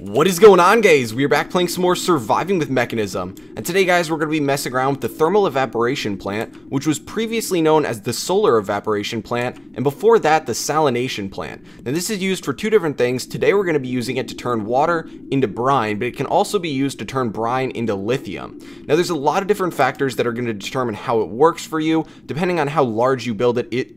What is going on guys? We are back playing some more Surviving with Mekanism, and today guys we're going to be messing around with the Thermal Evaporation Plant, which was previously known as the Solar Evaporation Plant, and before that the Salination Plant. Now this is used for two different things, today we're going to be using it to turn water into brine, but it can also be used to turn brine into lithium. Now there's a lot of different factors that are going to determine how it works for you, depending on how large you build it, it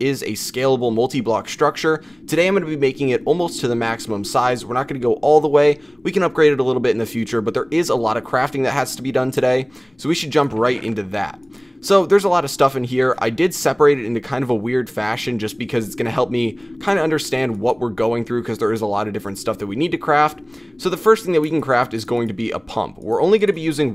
is a scalable multi-block structure. Today I'm going to be making it almost to the maximum size, we're not going to go all the way, we can upgrade it a little bit in the future, but there is a lot of crafting that has to be done today, so we should jump right into that. So there's a lot of stuff in here. I did separate it into kind of a weird fashion just because it's going to help me kind of understand what we're going through because there is a lot of different stuff that we need to craft. So the first thing that we can craft is going to be a pump. We're only going to be using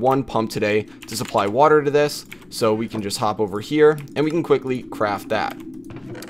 one pump today to supply water to this. So we can just hop over here and we can quickly craft that.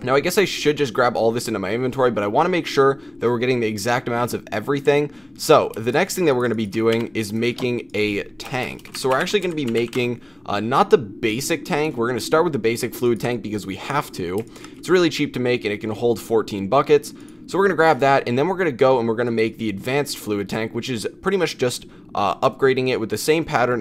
Now I guess I should just grab all this into my inventory, but I want to make sure that we're getting the exact amounts of everything. So the next thing that we're going to be doing is making a tank. So we're actually going to be making uh, not the basic tank. We're going to start with the basic fluid tank because we have to. It's really cheap to make and it can hold 14 buckets. So we're going to grab that and then we're going to go and we're going to make the advanced fluid tank, which is pretty much just uh, upgrading it with the same pattern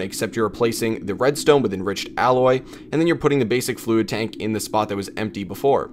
except you're replacing the redstone with enriched alloy and then you're putting the basic fluid tank in the spot that was empty before.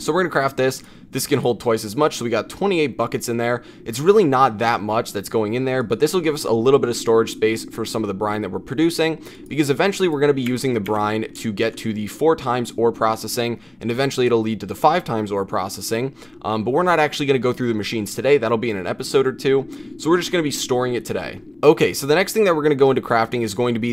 So we're going to craft this. This can hold twice as much, so we got 28 buckets in there. It's really not that much that's going in there, but this will give us a little bit of storage space for some of the brine that we're producing, because eventually we're going to be using the brine to get to the four times ore processing, and eventually it'll lead to the five times ore processing, um, but we're not actually going to go through the machines today. That'll be in an episode or two, so we're just going to be storing it today. Okay, so the next thing that we're going to go into crafting is going to be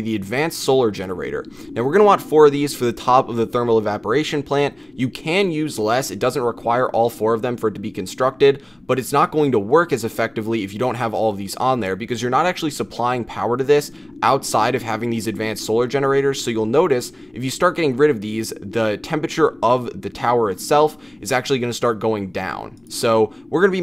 the advanced solar generator. Now we're going to want four of these for the top of the thermal evaporation plant. You can use less. It doesn't require all four of them for it to be constructed, but it's not going to work as effectively if you don't have all of these on there because you're not actually supplying power to this outside of having these advanced solar generators. So you'll notice if you start getting rid of these, the temperature of the tower itself is actually going to start going down. So we're going to be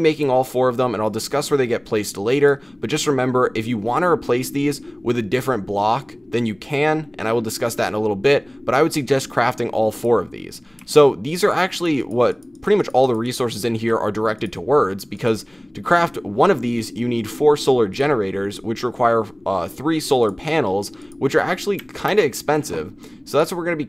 making all four of them and I'll discuss where they get placed later. But just remember, if you want to replace these with a different block, then you can, and I will discuss that in a little bit, but I would suggest crafting all four of these. So these are actually what pretty much all the resources in here are directed towards because to craft one of these you need four solar generators which require uh, three solar panels which are actually kind of expensive. So that's what we're going to be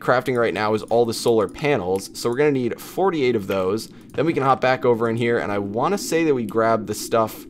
crafting right now is all the solar panels. So we're going to need 48 of those. Then we can hop back over in here and I want to say that we grab the stuff.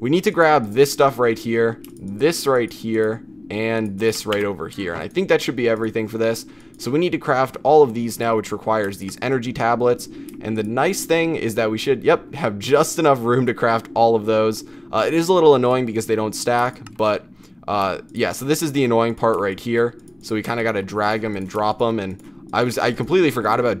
We need to grab this stuff right here this right here and this right over here. And I think that should be everything for this so we need to craft all of these now, which requires these energy tablets. And the nice thing is that we should, yep, have just enough room to craft all of those. Uh, it is a little annoying because they don't stack, but uh, yeah, so this is the annoying part right here. So we kind of got to drag them and drop them. And I was I completely forgot about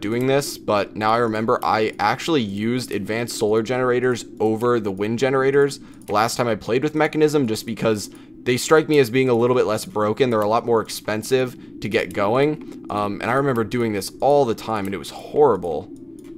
doing this, but now I remember I actually used advanced solar generators over the wind generators last time I played with Mekanism just because they strike me as being a little bit less broken. They're a lot more expensive to get going. Um, and I remember doing this all the time and it was horrible.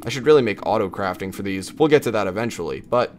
I should really make auto crafting for these. We'll get to that eventually. But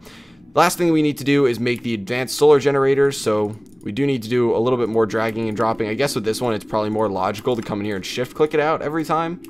last thing we need to do is make the advanced solar generators. So we do need to do a little bit more dragging and dropping. I guess with this one, it's probably more logical to come in here and shift click it out every time.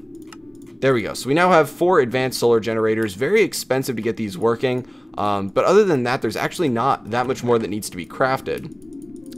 There we go. So we now have four advanced solar generators. Very expensive to get these working. Um, but other than that, there's actually not that much more that needs to be crafted.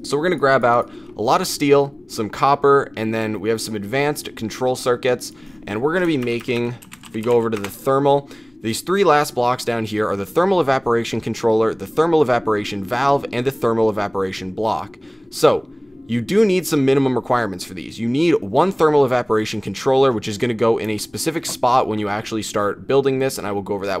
So we're going to grab out a lot of steel, some copper, and then we have some advanced control circuits. And we're going to be making, if we go over to the thermal, these three last blocks down here are the thermal evaporation controller, the thermal evaporation valve, and the thermal evaporation block. So you do need some minimum requirements for these. You need one thermal evaporation controller, which is going to go in a specific spot when you actually start building this, and I will go over that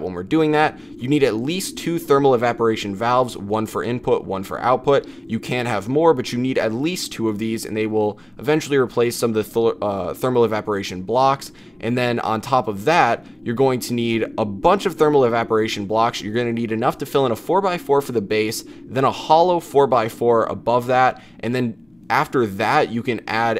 when we're doing that. You need at least two thermal evaporation valves, one for input, one for output. You can have more, but you need at least two of these, and they will eventually replace some of the th uh, thermal evaporation blocks. And then on top of that, you're going to need a bunch of thermal evaporation blocks. You're going to need enough to fill in a 4x4 for the base, then a hollow 4x4 above that, and then after that, you can add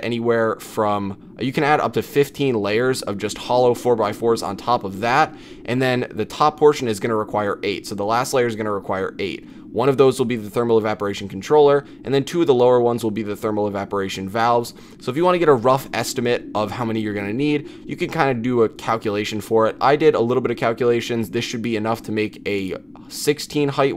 anywhere from, you can add up to 15 layers of just hollow 4x4s on top of that. And then the top portion is going to require 8. So the last layer is going to require 8. One of those will be the thermal evaporation controller, and then two of the lower ones will be the thermal evaporation valves. So if you want to get a rough estimate of how many you're going to need, you can kind of do a calculation for it. I did a little bit of calculations. This should be enough to make a 16 height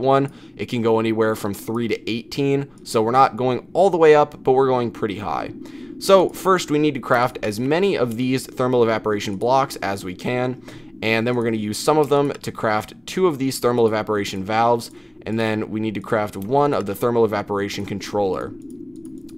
one. It can go anywhere from 3 to 18, so we're not going all the way up, but we're going pretty high. So first we need to craft as many of these thermal evaporation blocks as we can, and then we're going to use some of them to craft two of these thermal evaporation valves, and then we need to craft one of the thermal evaporation controller.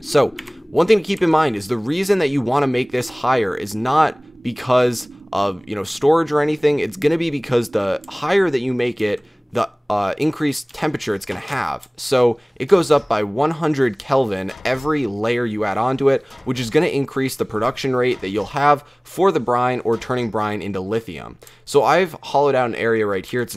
So one thing to keep in mind is the reason that you want to make this higher is not because of you know storage or anything it's going to be because the higher that you make it the uh, increased temperature it's going to have. So it goes up by 100 Kelvin every layer you add onto it, which is going to increase the production rate that you'll have for the brine or turning brine into lithium. So I've hollowed out an area right here. It's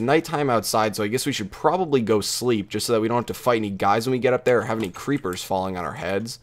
nighttime outside, so I guess we should probably go sleep just so that we don't have to fight any guys when we get up there or have any creepers falling on our heads.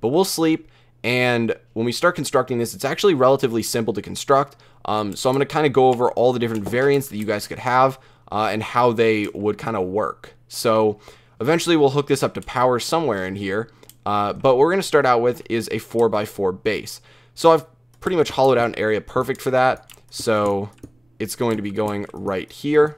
But we'll sleep. And when we start constructing this, it's actually relatively simple to construct. Um, so I'm going to kind of go over all the different variants that you guys could have uh, and how they would kind of work. So eventually we'll hook this up to power somewhere in here. Uh, but what we're going to start out with is a 4x4 base. So I've pretty much hollowed out an area perfect for that. So it's going to be going right here.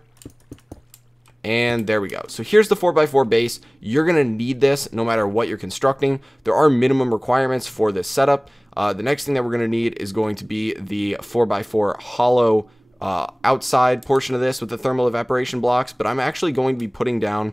And there we go. So here's the 4x4 base. You're going to need this no matter what you're constructing. There are minimum requirements for this setup. Uh, the next thing that we're going to need is going to be the 4x4 hollow uh, outside portion of this with the thermal evaporation blocks, but I'm actually going to be putting down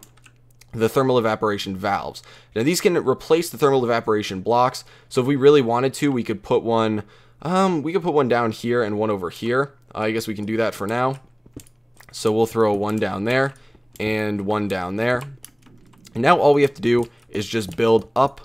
the thermal evaporation valves. Now these can replace the thermal evaporation blocks, so if we really wanted to, we could put one, um, we could put one down here and one over here. Uh, I guess we can do that for now. So we'll throw one down there and one down there. And now all we have to do is just build up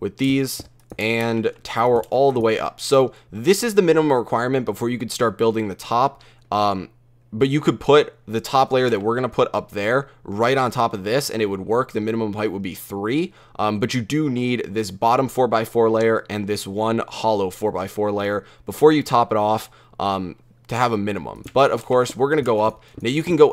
with these and tower all the way up. So this is the minimum requirement before you could start building the top. Um, but you could put the top layer that we're going to put up there right on top of this and it would work. The minimum height would be three, um, but you do need this bottom four by four layer and this one hollow four by four layer before you top it off um, to have a minimum. But of course, we're going to go up. Now you can go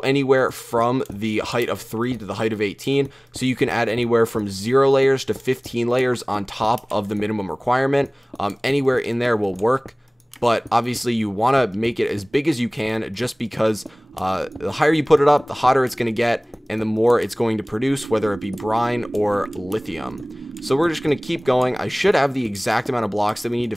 anywhere from the height of 3 to the height of 18, so you can add anywhere from 0 layers to 15 layers on top of the minimum requirement. Um, anywhere in there will work but obviously you want to make it as big as you can just because uh, the higher you put it up, the hotter it's going to get, and the more it's going to produce, whether it be brine or lithium. So we're just going to keep going. I should have the exact amount of blocks that we need to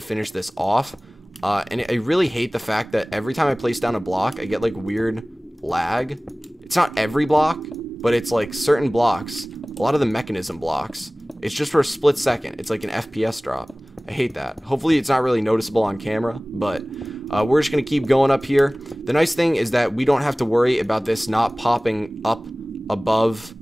finish this off. Uh, and I really hate the fact that every time I place down a block, I get like weird lag. It's not every block, but it's like certain blocks. A lot of the Mekanism blocks. It's just for a split second. It's like an FPS drop. I hate that. Hopefully it's not really noticeable on camera, but uh, we're just going to keep going up here. The nice thing is that we don't have to worry about this not popping up above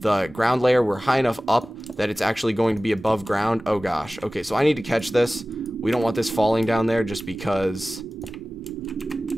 the ground layer. We're high enough up that it's actually going to be above ground. Oh gosh. Okay, so I need to catch this. We don't want this falling down there just because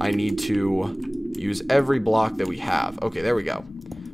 I need to use every block that we have. Okay, there we go.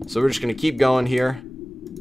So we're just going to keep going here.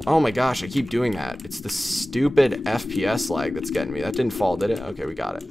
Oh my gosh, I keep doing that. It's the stupid FPS lag that's getting me. That didn't fall, did it? Okay, we got it.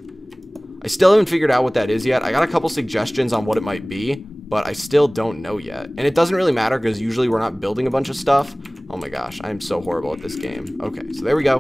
I still haven't figured out what that is yet. I got a couple suggestions on what it might be, but I still don't know yet. And it doesn't really matter because usually we're not building a bunch of stuff. Oh my gosh, I am so horrible at this game. Okay, so there we go.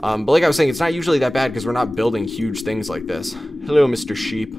Um, but like I was saying, it's not usually that bad because we're not building huge things like this. Hello, Mr. Sheep.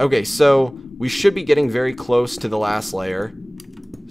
Okay, so we should be getting very close to the last layer.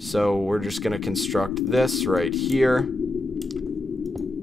So we're just going to construct this right here.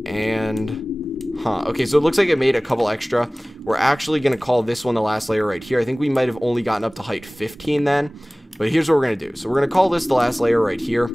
And, huh, okay, so it looks like it made a couple extra. We're actually going to call this one the last layer right here. I think we might have only gotten up to height 15 then. But here's what we're going to do. So we're going to call this the last layer right here.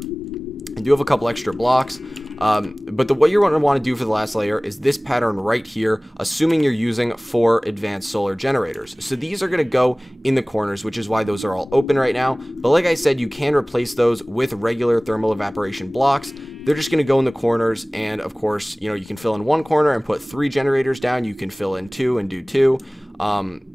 I do have a couple extra blocks. Um, but the, what you're going to want to do for the last layer is this pattern right here, assuming you're using four advanced solar generators. So these are going to go in the corners, which is why those are all open right now. But like I said, you can replace those with regular thermal evaporation blocks. They're just going to go in the corners. And of course, you know, you can fill in one corner and put three generators down. You can fill in two and do two. Um,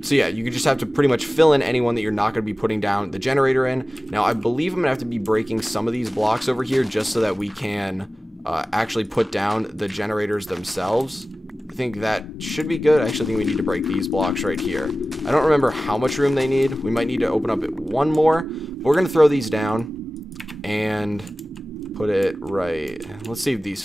so yeah, you just have to pretty much fill in anyone that you're not going to be putting down the generator in. Now, I believe I'm going to have to be breaking some of these blocks over here just so that we can uh, actually put down the generators themselves. I think that should be good. I actually think we need to break these blocks right here. I don't remember how much room they need. We might need to open up it one more. We're going to throw these down and put it right. Let's see if these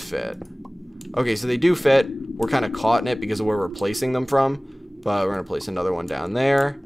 fit. Okay, so they do fit. We're kind of caught in it because of where we're placing them from. But we're going to place another one down there.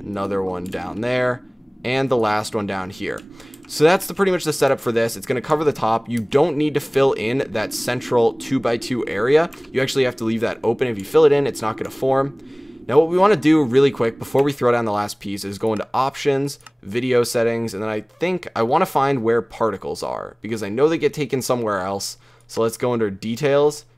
Another one down there. And the last one down here. So that's the, pretty much the setup for this. It's going to cover the top. You don't need to fill in that central 2x2 area. You actually have to leave that open. If you fill it in, it's not going to form. Now what we want to do really quick before we throw down the last piece is go into options, video settings, and then I think I want to find where particles are because I know they get taken somewhere else. So let's go under details.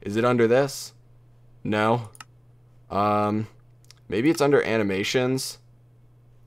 Is it under this? No. Um, maybe it's under animations.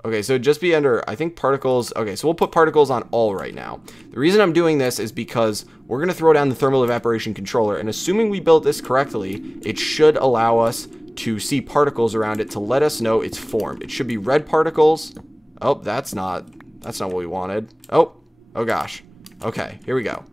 Okay, so just be under, I think particles, okay, so we'll put particles on all right now. The reason I'm doing this is because we're going to throw down the thermal evaporation controller, and assuming we built this correctly, it should allow us to see particles around it to let us know it's formed. It should be red particles. Oh, that's not, that's not what we wanted. Oh, oh gosh. Okay, here we go.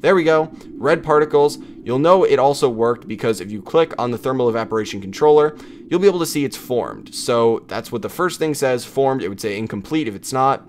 There we go, red particles. You'll know it also worked because if you click on the thermal evaporation controller, you'll be able to see it's formed. So that's what the first thing says, formed. It would say incomplete if it's not.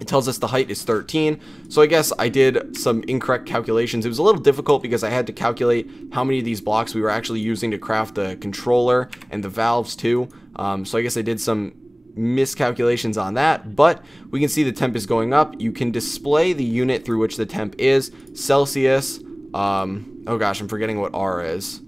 It tells us the height is 13. So I guess I did some incorrect calculations. It was a little difficult because I had to calculate how many of these blocks we were actually using to craft the controller and the valves too. Um, so I guess I did some miscalculations on that, but we can see the temp is going up. You can display the unit through which the temp is. Celsius, um, oh gosh, I'm forgetting what R is.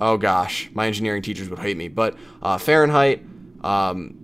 Oh gosh, my engineering teachers would hate me, but uh, Fahrenheit, um,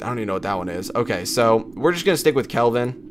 I don't even know what that one is. Okay, so we're just going to stick with Kelvin.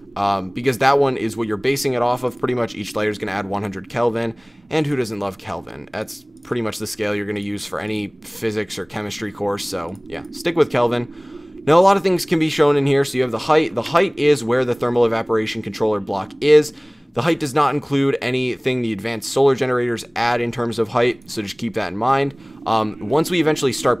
Um, because that one is what you're basing it off of. Pretty much each layer is going to add 100 Kelvin, and who doesn't love Kelvin? That's pretty much the scale you're going to use for any physics or chemistry course. So yeah, stick with Kelvin. Now a lot of things can be shown in here. So you have the height. The height is where the thermal evaporation controller block is. The height does not include anything the advanced solar generators add in terms of height, so just keep that in mind. Um, once we eventually start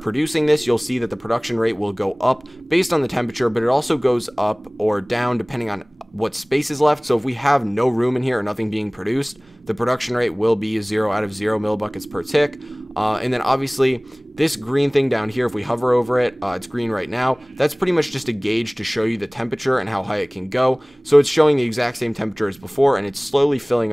producing this, you'll see that the production rate will go up based on the temperature, but it also goes up or down depending on what space is left. So if we have no room in here or nothing being produced, the production rate will be 0 out of 0 millibuckets per tick. Uh, and then obviously this green thing down here, if we hover over it, uh, it's green right now. That's pretty much just a gauge to show you the temperature and how high it can go. So it's showing the exact same temperature as before and it's slowly filling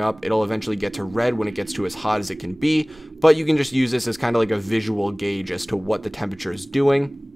up. It'll eventually get to red when it gets to as hot as it can be. But you can just use this as kind of like a visual gauge as to what the temperature is doing.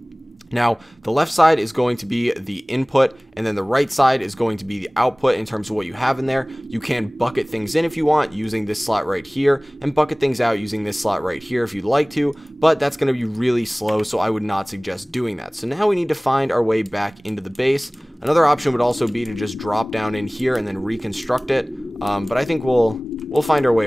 Now, the left side is going to be the input, and then the right side is going to be the output in terms of what you have in there. You can bucket things in if you want using this slot right here, and bucket things out using this slot right here if you'd like to, but that's going to be really slow, so I would not suggest doing that. So now we need to find our way back into the base. Another option would also be to just drop down in here and then reconstruct it, um, but I think we'll, we'll find our way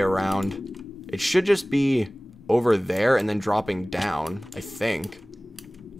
around. It should just be over there and then dropping down, I think.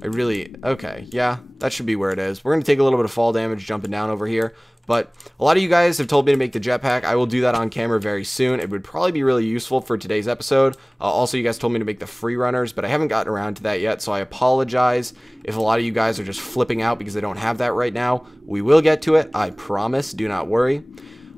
I really, okay, yeah, that should be where it is. We're going to take a little bit of fall damage jumping down over here, but a lot of you guys have told me to make the jetpack. I will do that on camera very soon. It would probably be really useful for today's episode. Uh, also, you guys told me to make the free runners, but I haven't gotten around to that yet, so I apologize if a lot of you guys are just flipping out because I don't have that right now. We will get to it, I promise, do not worry.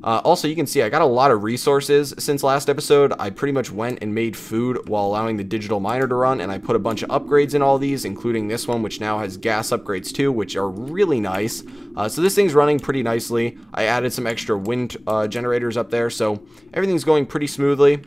Uh, also, you can see I got a lot of resources since last episode. I pretty much went and made food while allowing the digital miner to run, and I put a bunch of upgrades in all these, including this one, which now has gas upgrades too, which are really nice. Uh, so this thing's running pretty nicely. I added some extra wind uh, generators up there, so everything's going pretty smoothly.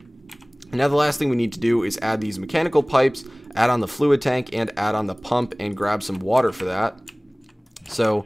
Now the last thing we need to do is add these mechanical pipes, add on the fluid tank, and add on the pump, and grab some water for that. So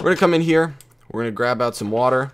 we're going to come in here, we're going to grab out some water,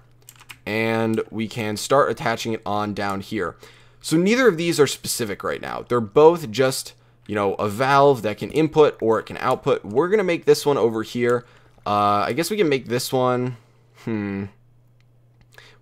and we can start attaching it on down here. So neither of these are specific right now. They're both just, you know, a valve that can input or it can output. We're going to make this one over here. Uh, I guess we can make this one, hmm,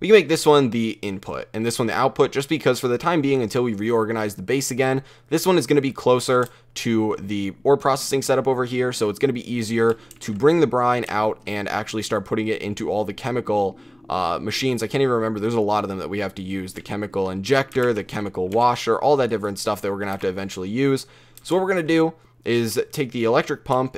we can make this one the input and this one the output just because for the time being until we reorganize the base again, this one is going to be closer to the ore processing setup over here. So it's going to be easier to bring the brine out and actually start putting it into all the chemical uh, machines. I can't even remember. There's a lot of them that we have to use. The chemical injector, the chemical washer, all that different stuff that we're going to have to eventually use. So what we're going to do is take the electric pump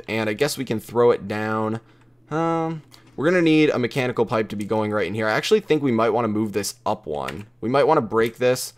and I guess we can throw it down. Um, we're going to need a mechanical pipe to be going right in here. I actually think we might want to move this up one. We might want to break this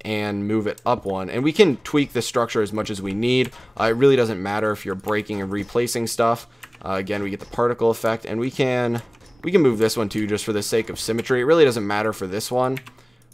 and move it up one. And we can tweak the structure as much as we need. Uh, it really doesn't matter if you're breaking and replacing stuff. Uh, again, we get the particle effect and we can We can move this one too just for the sake of symmetry. It really doesn't matter for this one.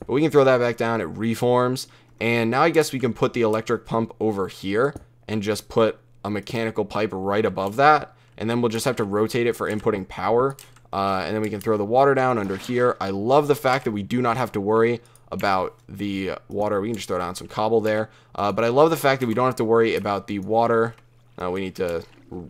But we can throw that back down. It reforms. And now I guess we can put the electric pump over here and just put a mechanical pipe right above that. And then we'll just have to rotate it for inputting power. Uh, and then we can throw the water down under here. I love the fact that we do not have to worry about the water. We can just throw down some cobble there. Uh, but I love the fact that we don't have to worry about the water. Uh, we need to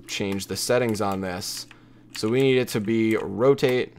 change the settings on this. So we need it to be rotate.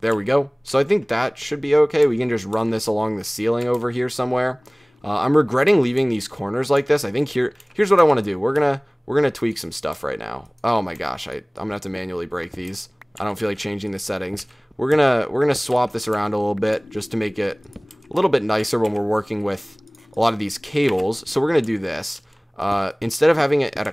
There we go. So I think that should be okay. We can just run this along the ceiling over here somewhere. Uh, I'm regretting leaving these corners like this. I think here, here's what I want to do. We're gonna we're gonna tweak some stuff right now. Oh my gosh, I I'm gonna have to manually break these. I don't feel like changing the settings. We're gonna we're gonna swap this around a little bit just to make it a little bit nicer when we're working with a lot of these cables. So we're gonna do this. Uh, instead of having it at a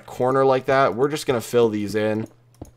corner like that, we're just gonna fill these in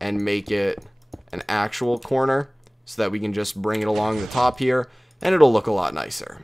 and make it an actual corner so that we can just bring it along the top here and it'll look a lot nicer.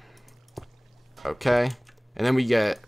Okay, and then we get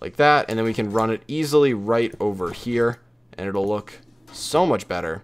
like that, and then we can run it easily right over here, and it'll look so much better.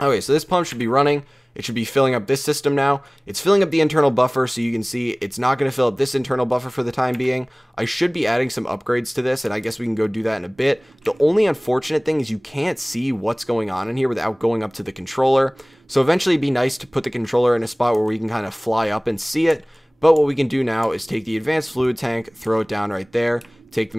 Okay, so this pump should be running. It should be filling up this system now. It's filling up the internal buffer, so you can see it's not going to fill up this internal buffer for the time being. I should be adding some upgrades to this, and I guess we can go do that in a bit. The only unfortunate thing is you can't see what's going on in here without going up to the controller. So eventually it'd be nice to put the controller in a spot where we can kind of fly up and see it. But what we can do now is take the advanced fluid tank, throw it down right there, take the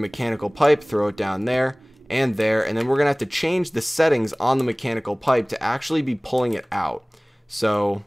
mechanical pipe, throw it down there, and there, and then we're going to have to change the settings on the mechanical pipe to actually be pulling it out. So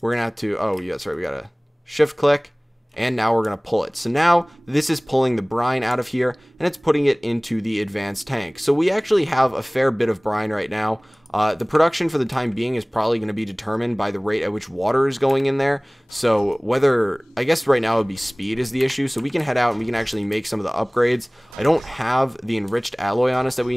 we're going to have to, oh yeah, sorry, we got to shift click, and now we're going to pull it. So now this is pulling the brine out of here, and it's putting it into the advanced tank. So we actually have a fair bit of brine right now. Uh, the production for the time being is probably going to be determined by the rate at which water is going in there. So whether, I guess right now it would be speed is the issue. So we can head out and we can actually make some of the upgrades. I don't have the enriched alloy on us that we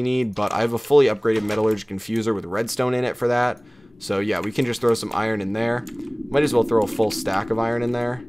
need, but I have a fully upgraded metallurgic infuser with redstone in it for that. So yeah, we can just throw some iron in there. Might as well throw a full stack of iron in there.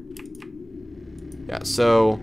Yeah, so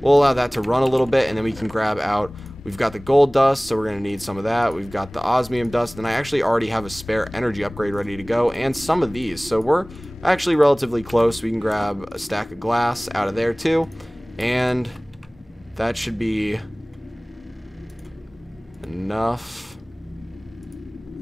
we'll allow that to run a little bit and then we can grab out We've got the gold dust, so we're going to need some of that. We've got the osmium dust, and I actually already have a spare energy upgrade ready to go, and some of these. So we're actually relatively close. We can grab a stack of glass out of there too, and that should be enough.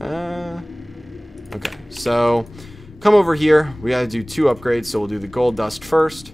Uh, okay, so come over here. We got to do two upgrades, so we'll do the gold dust first,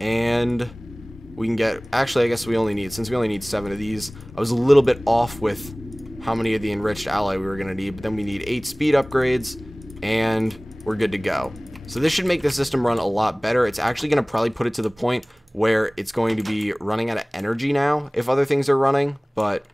and we can get, actually I guess we only need, since we only need seven of these, I was a little bit off with how many of the enriched alloy we were going to need, but then we need eight speed upgrades, and we're good to go. So this should make the system run a lot better. It's actually going to probably put it to the point where it's going to be running out of energy now if other things are running, but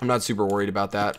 I'm not super worried about that.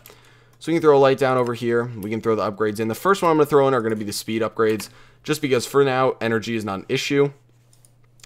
So we can throw a light down over here. We can throw the upgrades in. The first one I'm going to throw in are going to be the speed upgrades, just because for now, energy is not an issue.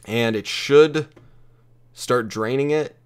And it should start draining it.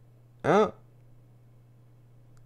Oh.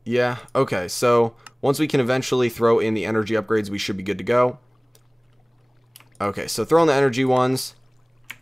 Yeah, okay, so once we can eventually throw in the energy upgrades, we should be good to go. Okay, so throw in the energy ones.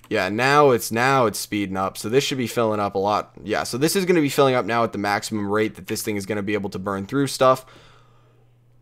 Yeah, now it's now it's speeding up. So this should be filling up a lot. Yeah, so this is going to be filling up now at the maximum rate that this thing is going to be able to burn through stuff.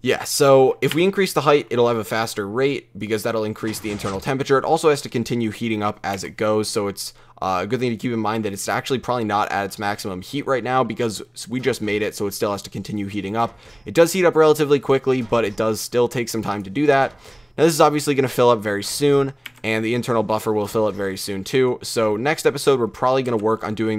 Yeah, so if we increase the height, it'll have a faster rate because that'll increase the internal temperature. It also has to continue heating up as it goes, so it's uh, a good thing to keep in mind that it's actually probably not at its maximum heat right now because we just made it, so it still has to continue heating up. It does heat up relatively quickly, but it does still take some time to do that. Now this is obviously going to fill up very soon, and the internal buffer will fill up very soon too. So next episode, we're probably going to work on doing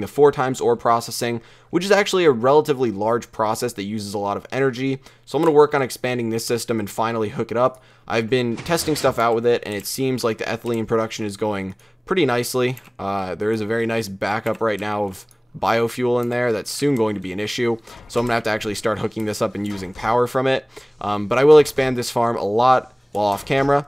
the four times ore processing, which is actually a relatively large process that uses a lot of energy. So I'm going to work on expanding this system and finally hook it up. I've been testing stuff out with it, and it seems like the ethylene production is going pretty nicely. Uh, there is a very nice backup right now of biofuel in there that's soon going to be an issue so I'm gonna have to actually start hooking this up and using power from it um, but I will expand this farm a lot while off camera.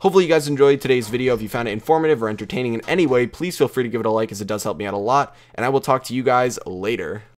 Hopefully you guys enjoyed today's video. If you found it informative or entertaining in any way, please feel free to give it a like as it does help me out a lot. And I will talk to you guys later.